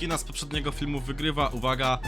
skina z poprzedniego filmu wygrywa, uwaga,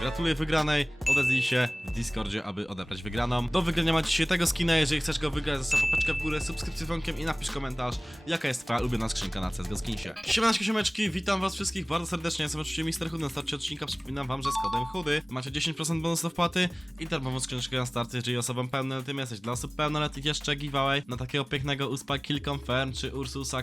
Gratuluję wygranej, odezwij się w Discordzie, aby odebrać wygraną. Do wygrania macie dzisiaj tego skina, jeżeli chcesz go wygrać, zostaw łapeczkę w górę, subskrypcję dzwonkiem i napisz komentarz, jaka jest twoja ulubiona skrzynka na CSGO Skinsie. Siemaneczki, siemeczki, witam was wszystkich bardzo serdecznie, jestem oczywiście Mister Chudy, na starcie odcinka przypominam wam, że z kodem Chudy macie 10% bonus do wpłaty i darmową skrzyneczkę na starcie, jeżeli osobom pełnoletnim jesteś. Dla osób pełnoletnich jeszcze giveaway na takiego pięknego uspa Kill Confirm czy Ursusa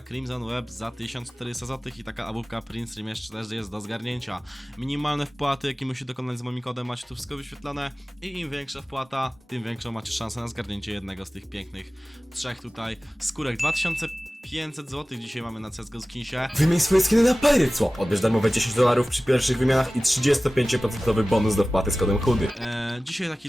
Crimson Web za 1400 zł i taka abówka Prince Stream jeszcze też jest do zgarnięcia. Minimalne wpłaty, jakie musi dokonać z moim kodem, macie tu wszystko wyświetlone i im większa wpłata, tym większą macie szansę na zgarnięcie jednego z tych pięknych trzech tutaj skórek. 2500 zł dzisiaj mamy na CSGO Skinsie. Wymień swoje skiny na Pirate Swap. Odbierz darmowe 10 dolarów przy pierwszych wymianach i 35% bonus do wpłaty z kodem chudy. E, dzisiaj taki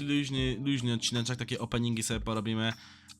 luźny, luźny odcineczek, takie openingi sobie porobimy.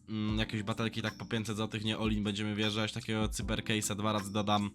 Mm, jakieś batelki tak po 500 zł, nie Olin będziemy wjeżdżać, takiego cybercase'a dwa razy dodam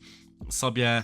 sobie.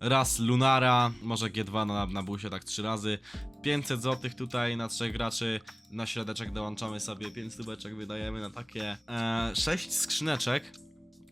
Raz Lunara, może G2 na, na busie tak trzy razy. 500 zł tutaj na trzech graczy. Na środeczek dołączamy sobie 5 stubeczek wydajemy na takie e, 6 skrzyneczek.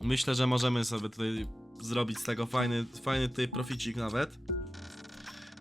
Myślę, że możemy sobie tutaj zrobić z tego fajny, fajny tutaj proficik nawet.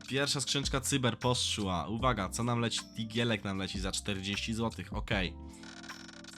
Pierwsza skrzynczka cyber poszła. Uwaga, co nam leci? Digielek nam leci za 40 zł, okej.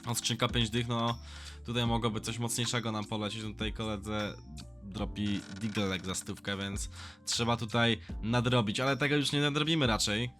O, skrzynka 5 dych, no tutaj mogłoby coś mocniejszego nam polecieć. No Tutaj koledze dropi Digielek za stówkę, więc trzeba tutaj nadrobić, ale tego już nie nadrobimy raczej.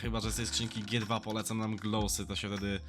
Chyba, że z tej skrzynki G2 polecam nam glowsy, to się wtedy y,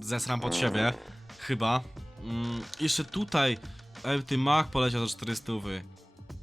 zesram pod siebie. Chyba. Mm, jeszcze tutaj Empty Mac poleciał za 400 wy.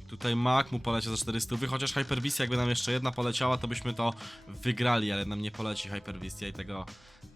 Tutaj Mac mu poleciał za 400 wy, chociaż Hyperbeast jakby nam jeszcze jedna poleciała, to byśmy to wygrali, ale nam nie poleci Hyperbeast i tego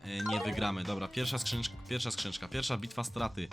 e, nie wygramy. Dobra, pierwsza skrzynczka, pierwsza skrzynczka, pierwsza bitwa straty.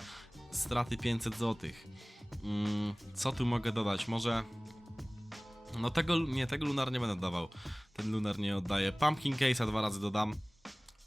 Straty 500 zł. Mm, co tu mogę dodać? Może... No tego, nie, tego Lunar nie będę dawał. Ten Lunar nie oddaje. Pumpkin Case'a dwa razy dodam.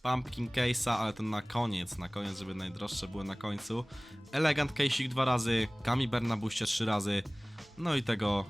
Pumpkin Case'a, ale ten na koniec, na koniec, żeby najdroższe były na końcu. Elegant Case'ik dwa razy, Kami Bear na buście trzy razy, no i tego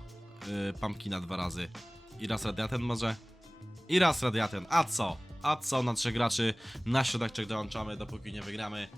y, Pumpkina dwa razy. I raz Radiaten może? I raz Radiaten, a co? A co na trzech graczy? Na środek dołączamy, dopóki nie wygramy.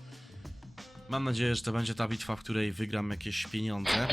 Mam nadzieję, że to będzie ta bitwa, w której wygram jakieś pieniądze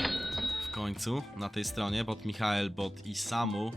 w końcu na tej stronie, bot Michael, bot i Samu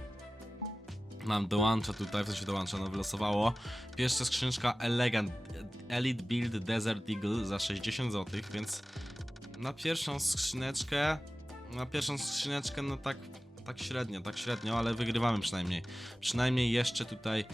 nam dołącza tutaj, w sensie dołącza, no wylosowało. Pierwsza skrzyneczka Elegant Elite Build Desert Eagle za 60 zł, więc na pierwszą skrzyneczkę, na pierwszą skrzyneczkę, no tak, tak średnio, tak średnio, ale wygrywamy przynajmniej. Przynajmniej jeszcze tutaj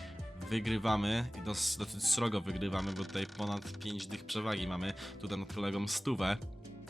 wygrywamy i dos, dosyć srogo wygrywamy, bo tutaj ponad 5 dych przewagi mamy, tutaj nad kolegą stówę.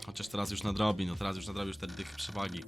Chociaż teraz już nadrobi, no teraz już nadrobił 4 dychy przewagi.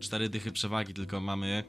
4 dychy przewagi tylko mamy.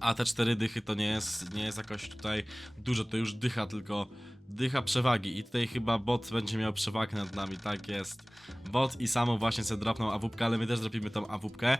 A te cztery dychy to nie jest, nie jest jakoś tutaj dużo, to już dycha, tylko dycha przewagi. I tutaj chyba bot będzie miał przewagę nad nami, tak jest. Bot i samo właśnie sobie dropną awupkę, ale my też dropimy tą awupkę.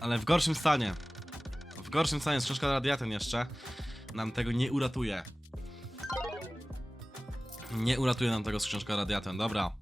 Ale w gorszym stanie. W gorszym stanie, skrzynka radiatem jeszcze. Nam tego nie uratuje. Nie uratuje nam tego skrzynka radiatem, dobra.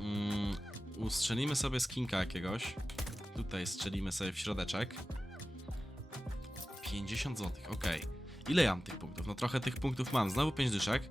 Mm, ustrzelimy sobie skinka jakiegoś. Tutaj strzelimy sobie w środeczek. 50 zł, okej. Ile ja mam tych punktów? No trochę tych punktów mam. Znowu 5 dyszek.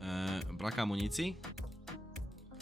Yy, brak amunicji.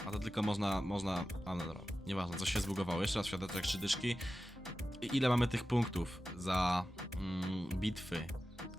A to tylko można, można... A no dobra, nieważne, coś się zbugowało. Jeszcze raz świadeczek 3 dyszki. I ile mamy tych punktów za mm, bitwy?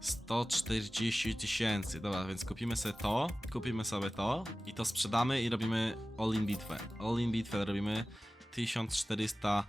140 tysięcy. Dobra, więc kupimy sobie to, kupimy sobie to i to sprzedamy i robimy all-in bitwę. All-in bitwę robimy 1400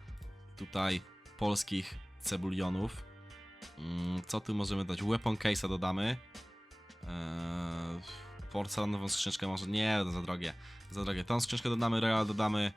tutaj polskich cebulionów. Mm, Co tu możemy dać? Weapon case'a dodamy. Eee, porcelanową skrzyneczkę może. Nie, to za drogie. Za drogie. Tą skrzyneczkę dodamy, Royal dodamy.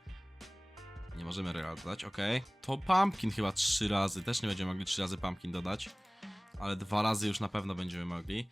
Nie możemy Royal dodać, ok. To Pumpkin chyba trzy razy. Też nie będziemy mogli trzy razy Pumpkin dodać. Ale dwa razy już na pewno będziemy mogli.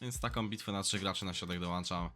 Więc taką bitwę na trzech graczy na środek dołączam.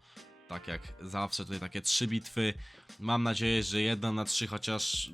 Tak jak zawsze tutaj takie trzy bitwy. Mam nadzieję, że jedną na trzy chociaż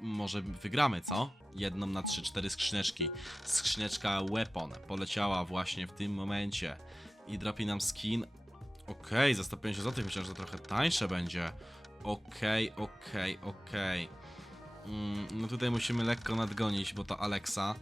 może wygramy, co? Jedną na 3-4 skrzyneczki. Skrzyneczka Weapon poleciała właśnie w tym momencie. I dropi nam skin. Okej, za 150 zł myślałem, że to trochę tańsze będzie. Okej, okej, okej. Mm, No tutaj musimy lekko nadgonić, bo to Alexa.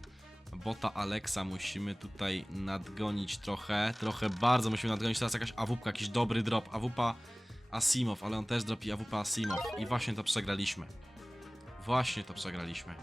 Bota Alexa musimy tutaj nadgonić trochę. Trochę bardzo musimy nadgonić. Teraz jakaś AWP, jakiś dobry drop. AWP Asimov, ale on też dropi AWP Asimov. I właśnie to przegraliśmy. Właśnie to przegraliśmy.